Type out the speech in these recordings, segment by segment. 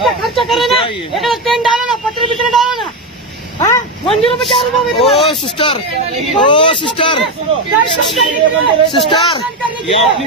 रुपया खर्चा करे ना। एक टेंट डालो ना पत्र बितर डालो ना। हाँ? मंदिरों में चार रुपये ओ सिस्टर। ओ सिस्टर। सिस्टर।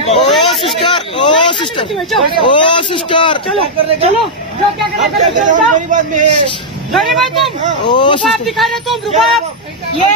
ओ सिस्टर। ओ सिस्टर। ओ सिस्टर। चलो चलो। क्या गरीब है तुम। रुपया दिखा रहे तुम रुपया ये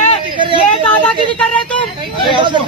ये दादागिरी कर रहे तुम।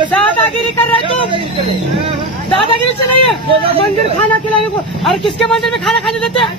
दादागिरी कर रहे तुम। दादागिरी चलाइए मंदिर खाना खिलाने को अरे किसके मंदिर में खाना खाने देते हैं?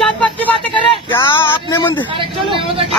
जात पात की बातें कर। रहे क्या आपने मंदिर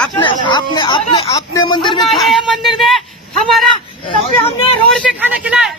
आपने आपने आपने आपने मंदिर में मंदिर में हमारा हमने रोड पे खाना खिलाया।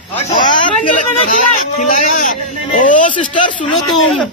मंदिर में खिलाया। खिलाया। ओ सिस्टर सुनो तुम। ओ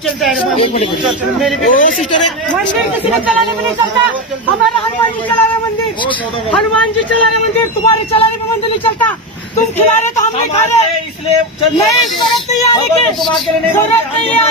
सिस्टर मंदिर किसी को चलाने में नहीं चलता। हमारा हनुमान जी चला रहे मंदिर। हनुमान जी चला रहे मंदिर। तुम्हारे चलाने में मंदिर नहीं चलता। तुम खिला रहे तो हम नहीं खा रहे।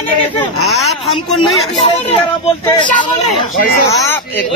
की फिर आप हमको नहीं? बोलते? आप एक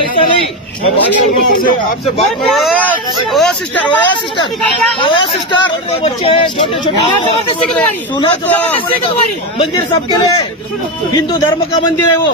आपसे बात ओ ओ सिस्टर ओ सिस्टर। ओ सिस्टर बच्चे हैं छोटे छोटे। सुनो तो ज़बरदस्ती की तुम्हारी मंदिर सबके लिए। हिंदू धर्म का मंदिर है वो।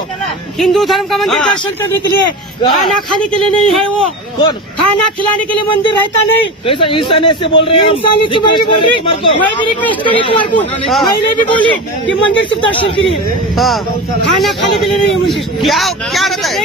हिंदू धर्म का मंदिर हाँ। दर्शन करने के लिए खाना खाने के लिए नहीं है वो। कौन? खाना खिलाने के लिए मंदिर रहता नहीं। कैसा इंसान ऐसे बोल रहे हैं भी बोल रही। मैं भी रिक्वेस्ट करी तुम्हारे को। मैंने भी बोली कि मंदिर सिर्फ़ दर्शन के लिए। हाँ। खाना खाने के लिए नहीं है मंदिर क्या क्या रहता है नहीं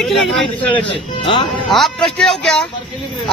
खिलाने हाँ? आप ट्रस्टी हो क्या?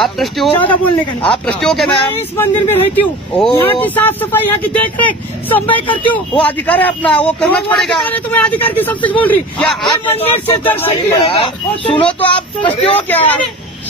आप ट्रस्टी हो? ज़्यादा बोलने का आप ट्रस्टी हो क्या मैं मैम? इस मंदिर में रहती हूँ। यहाँ की साफ़ सफ़ाई यहाँ की देख रेख सब मैं करती हूँ। वो अधिकार है अपना वो करना पड़ेगा अधिकार तुम्हें अधिकार की सब कुछ बोल रही क्या आप- मंदिर से दर्शन सुनो तो आप ट्रस्टी हो क्या?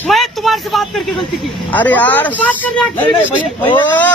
मैं तुम्हारे से बात करके गलती की। अरे यार बात करने नहीं, नहीं, activist ओ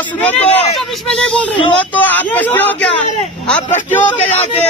सुनो तो। इसमें नहीं बोल रहे सुनो तो आप ये हो क्या? रहे। आप ट्रस्टी हो क्या यहाँ के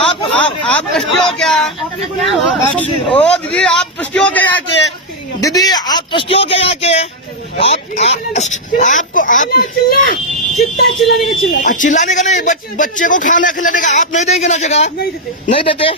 आप आप आप हो क्या? ओ दीदी आप ट्रस्टी हो क्या यहाँ के दीदी आप ट्रस्टी हो क्या यहाँ के आप आपको आप चिल्लाने का चिल्लाने का नहीं बच्चे को खाना खिलाने का। आप नहीं देंगे ना जगह? नहीं देते। नहीं देते?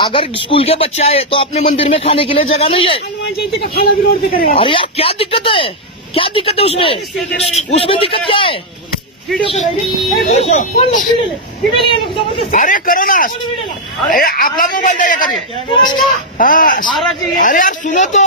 अगर स्कूल के बच्चे आए तो अपने मंदिर में खाने के लिए जगह नहीं है। हनुमान जयंती का खाना भी रोड पे करेगा। अरे यार क्या दिक्कत है? क्या दिक्कत है उसमें? उसमें दिक्कत क्या है? वीडियो बोल अरे करो ना अरे आपला मोबाईल द्या कधी हाँ अरे यार सुनो तो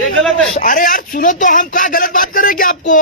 ये गलत है अरे यार सुनो तो हम क्या गलत बात करेंगे आपको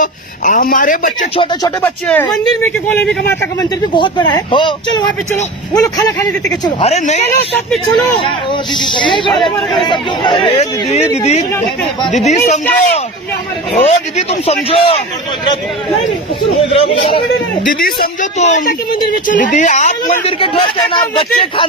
हमारे बच्चे छोटे छोटे बच्चे हैं मंदिर में के में का माता का मंदिर भी बहुत बड़ा है हो चलो वहाँ पे चलो वो लोग खाना खाने देते के चलो अरे नहीं चलो सब में चलो बोले दीदी दीदी दीदी समझो ओ दीदी तुम समझो। दीदी समझो तुम। दीदी आप मंदिर के ट्रस्ट है ना बच्चे खाने